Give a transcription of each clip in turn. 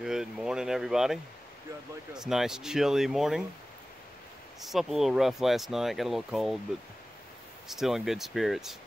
Good morning, everybody. It's a nice, chilly morning. Slept a little rough last night, got a little cold, but still in good spirits.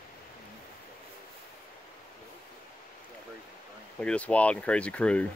Look at this wild and crazy crew.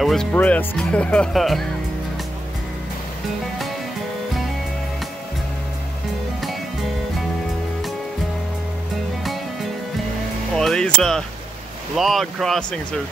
That was brisk. well, these uh, log crossings are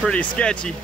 pretty sketchy,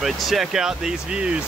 but check out these views.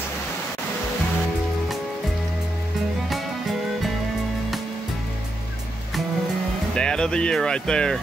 Dad of the year right there.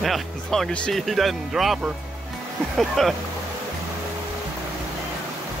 Now, as long as she he doesn't drop her.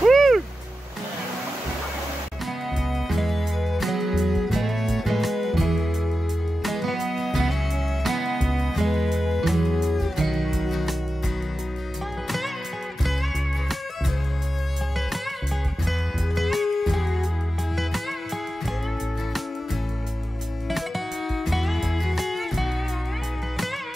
Woo!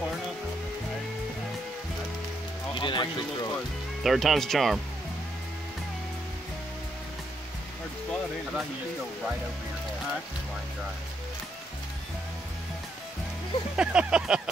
Far enough. I'll, You didn't actually throw it. Third time's a charm. Hard spot, ain't How about you just go right over your head? Alright. Line drive.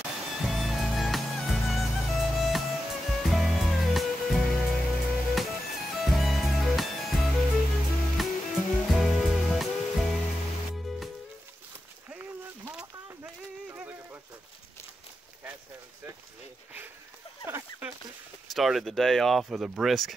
Started the day off with a brisk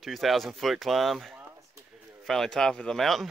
2,000 foot climb. Finally top of the mountain.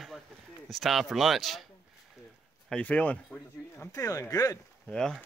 It's time for lunch. How you feeling? I'm feeling good. Yeah?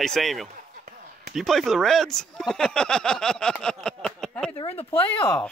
Hey Samuel, do you play for the Reds? Hey, they're in the playoffs.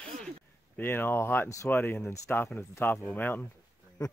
Being all hot and sweaty and then stopping at the top of a mountain.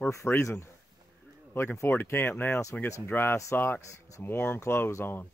We're freezing. Looking forward to camp now so we can get some dry socks, and some warm clothes on.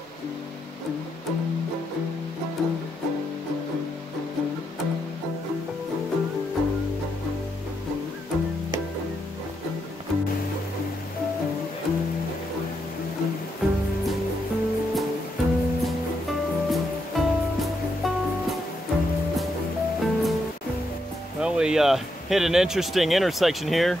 We uh, hit an interesting intersection here.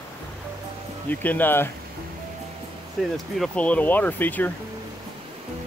You can uh, see this beautiful little water feature.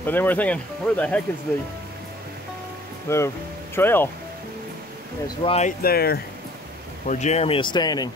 But then we're thinking, where the heck is the the trail? It's right there where Jeremy is standing.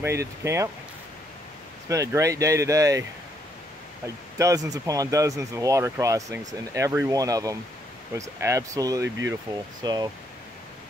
Made it to camp. It's been a great day today. Like dozens upon dozens of water crossings, and every one of them was absolutely beautiful. So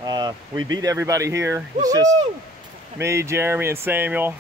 uh, we beat everybody here. It's just me, Jeremy, and Samuel.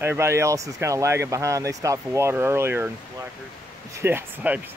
Everybody else is kind of lagging behind. They stopped for water earlier. And, Slackers. yeah, slackers.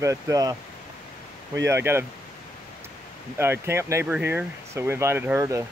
But uh, we uh, got a, a camp neighbor here, so we invited her to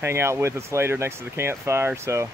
hang out with us later next to the campfire. So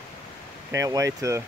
can't wait to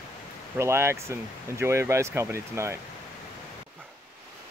relax and enjoy everybody's company tonight.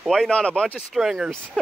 Waiting on a bunch of stringers.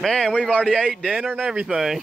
Man, we've already ate dinner and everything.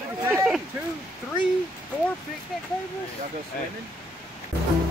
Two, three, four picnic tables. Y'all go swimming?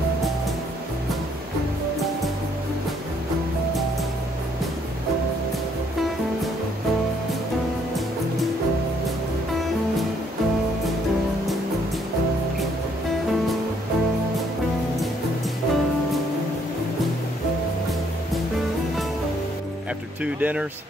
Two dinners,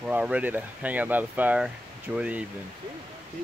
we're all ready to hang out by the fire, enjoy the evening. I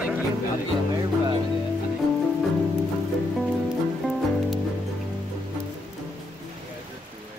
think you got to get everybody there. I think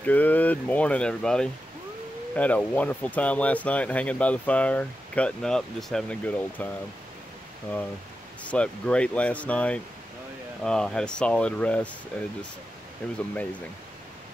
Good morning, everybody. Had a wonderful time last night hanging by the fire, cutting up, and just having a good old time. Uh, slept great last night. Uh, had a solid rest, and it just it was amazing.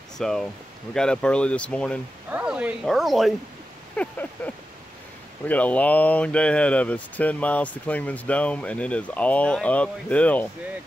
So we got up early this morning. Early. Early. we got a long day ahead of us. Ten miles to Clingman's Dome, and it is all uphill. 9.66.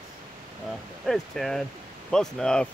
Uh, it's 10. Close enough.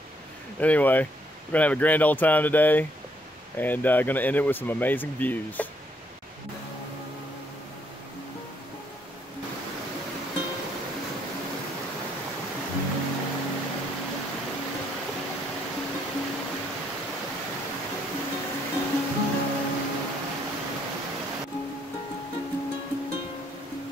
anyway, we're going to have a grand old time today and uh, going to end it with some amazing views.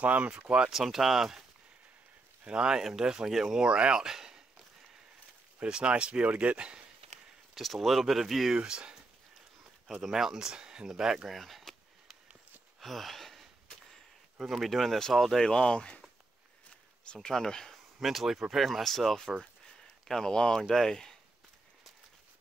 Climbing for quite some time, and I am definitely getting wore out. But it's nice to be able to get just a little bit of views of the mountains in the background. We're to be doing this all day long, so I'm trying to mentally prepare myself for kind of a long day.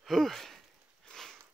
Whew.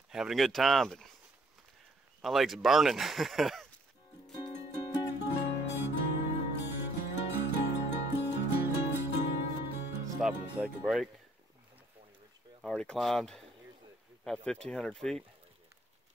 Having a good time, but my legs are burning. Stopping to take a break. Already climbed about 1,500 feet.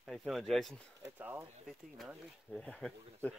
How you feeling, Jason? That's all? 1500? Yeah.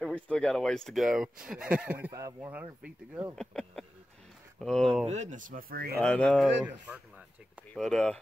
we still got a ways to go. 25, 100 feet to go. Oh, Goodness, my friend. I know. Goodness. but uh,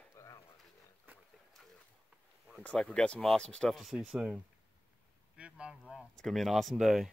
looks like we got some awesome stuff to see soon. It's gonna be an awesome day.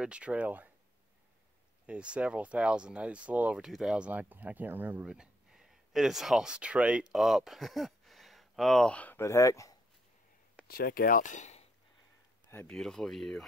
Ridge Trail is several thousand. It's a little over 2,000. I, I can't remember, but it is all straight up. oh, but heck, check out that beautiful view.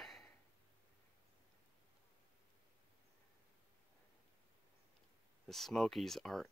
The Smokies are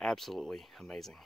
absolutely amazing.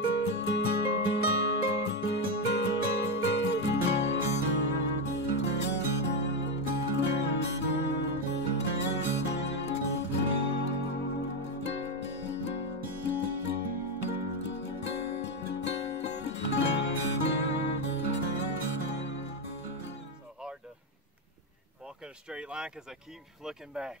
Line because I keep looking back.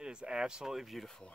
It is absolutely beautiful.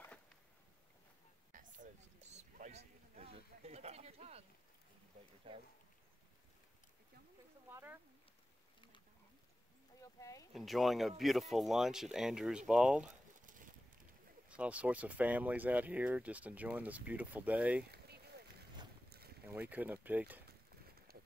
Enjoying a beautiful lunch at Andrews Bald. It's all sorts of families out here just enjoying this beautiful day. And we couldn't have picked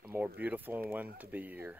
a more beautiful one to be here.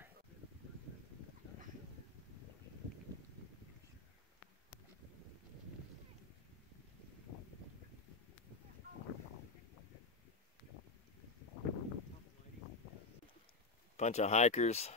Bunch of hikers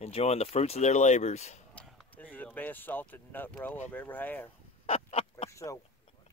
enjoying the fruits of their labors. This is the best salted nut roll I've ever had. They're so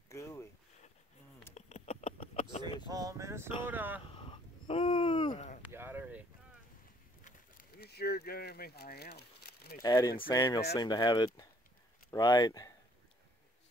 gooey. St. Paul, Minnesota. Got her. You sure, Jeremy? I am. Addie and Samuel seem to have it right.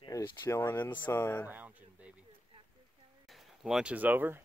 They're just chilling in the sun. Lunch is over.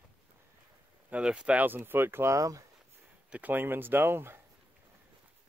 Another thousand foot climb to Clingman's Dome.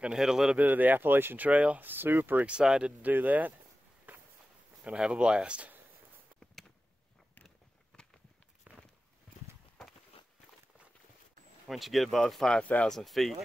Gonna hit a little bit of the Appalachian Trail. Super excited to do that. Gonna have a blast. Once you get above 5,000 feet,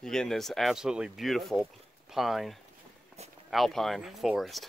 you get in this absolutely beautiful pine, alpine forest.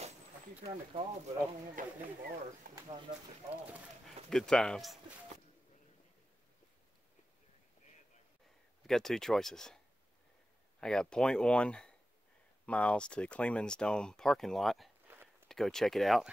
I keep trying to call, but I only have like 10 bars. It's not enough to call. Good times. I've got two choices. I got 0.1 miles to the Clingman's Dome parking lot to go check it out,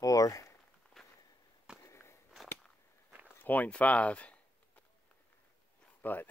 or 0.5, but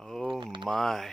oh my,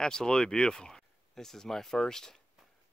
absolutely beautiful. This is my first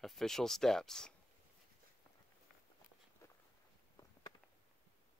official steps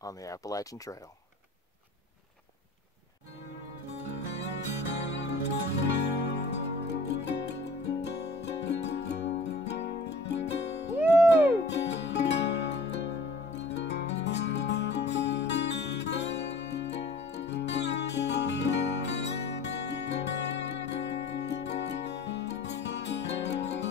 on the Appalachian Trail.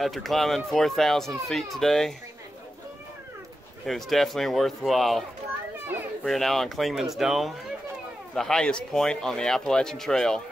After climbing 4,000 feet today, it was definitely worthwhile. We are now on Clingman's Dome, the highest point on the Appalachian Trail.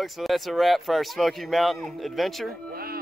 Folks, so that's a wrap for our Smoky Mountain adventure.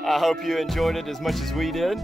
I hope you enjoyed it as much as we did.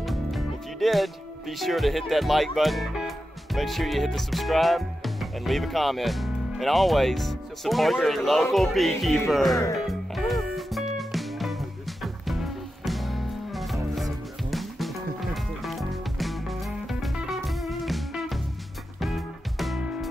If you did, be sure to hit that like button. Make sure you hit the subscribe and leave a comment. And always support your local beekeeper.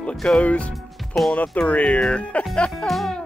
Look who's pulling up the rear.